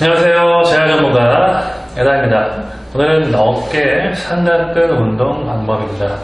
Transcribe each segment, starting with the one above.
안녕하세요. 재활 전문가 에다입니다. 오늘은 어깨 삼각근 운동 방법입니다.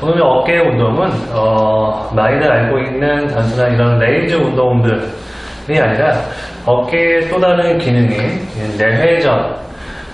오늘 어깨 운동은 어, 많이들 알고 있는 단순한 이런 레이즈 운동들이 아니라 어깨의 또 다른 기능인 내회전,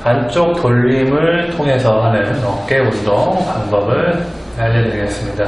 안쪽 돌림을 통해서 하는 어깨 운동 방법을 알려드리겠습니다.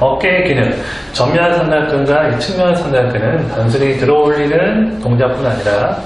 어깨의 기능, 전면 삼각근과 이 측면 삼각근은 단순히 들어올리는 동작뿐 아니라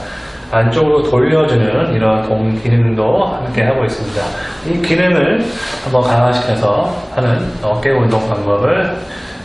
안쪽으로 돌려주는 이런 동 기능도 함께 하고 있습니다. 이 기능을 한번 강화시켜서 하는 어깨 운동 방법을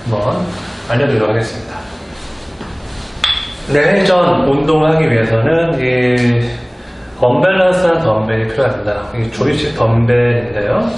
한번 알려드리도록 하겠습니다. 내회전 운동을 하기 위해서는 이 언밸런스한 덤벨이 필요합니다. 이 조이식 덤벨인데요.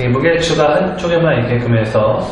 이 무게추가 한쪽에만 있게끔 해서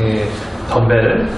이 덤벨을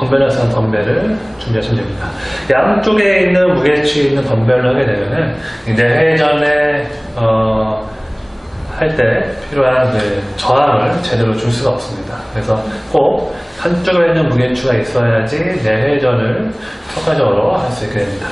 언밸런스한 덤벨을 준비하시면 됩니다. 양쪽에 있는 무게추 있는 덤벨을 하게 되면은 이 내회전에 어, 할 때 필요한 그 저항을 제대로 줄 수가 없습니다. 그래서 꼭 한쪽에 있는 무게추가 있어야지 내회전을 효과적으로 할 수 있게 됩니다.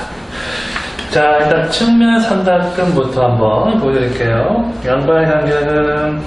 자, 일단 측면 삼각근부터 한번 보여드릴게요. 양발 간격은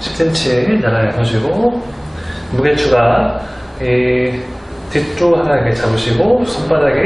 10cm 나란히 서시고 무게추가 이 뒤쪽 하나 이렇게 잡으시고 손바닥이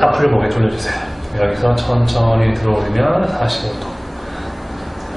앞을 보게 돌려주세요. 여기서 천천히 들어오면 45도.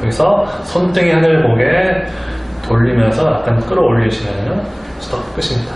여기서 손등이 하늘 보게 돌리면서 약간 끌어올리시면 스톱 끝입니다.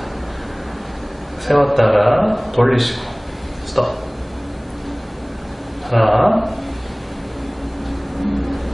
세웠다가 돌리시고 스톱. 하나,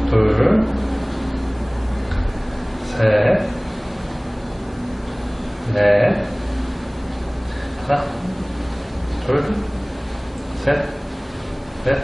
둘, 셋, 넷, 하나, 둘, 셋, 넷,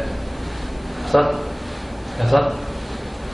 다섯, 여섯,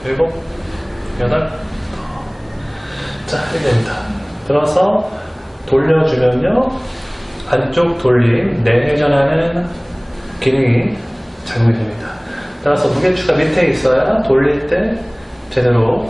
일곱, 여덟. 자, 이렇게 됩니다. 들어서 돌려주면요. 안쪽 돌림, 내회전하는 기능이 작용이 됩니다. 따라서 무게추가 밑에 있어야 돌릴 때 제대로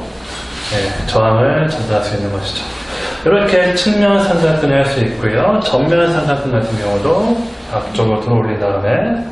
네, 저항을 전달할 수 있는 것이죠. 이렇게 측면 삼각근을 할 수 있고요. 전면 삼각근 같은 경우도 앞쪽으로 들어 올린 다음에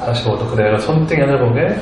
45도 그대로 손등에 하늘 보게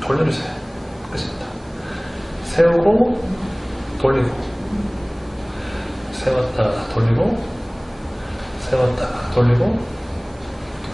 돌려주세요. 끝입니다. 세우고 돌리고 세웠다가 돌리고 세웠다가 돌리고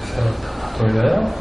세웠다가 돌려요.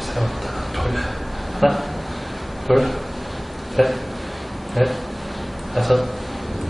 세웠다가 돌려요. 하나, 둘, 셋, 넷, 다섯,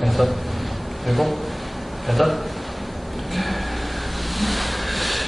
여섯, 일곱, 여덟.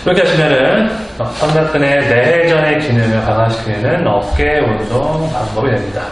이렇게 하시면은 어, 삼각근의 내회전의 기능을 강화시키는 어깨 운동 방법이 됩니다.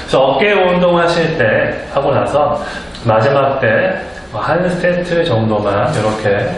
그래서 어깨 운동 하실 때 하고 나서 마지막 때 한 세트 정도만 이렇게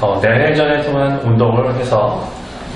어, 내회전에 통한 운동을 해서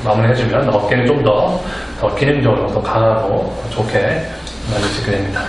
마무리해주면 어깨는 좀더더 기능적으로 더 강하고 좋게 있게 됩니다.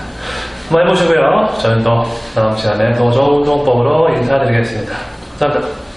한번 해보시고요. 저는 또 다음 시간에 더 좋은 운동법으로 인사드리겠습니다. 감사합니다.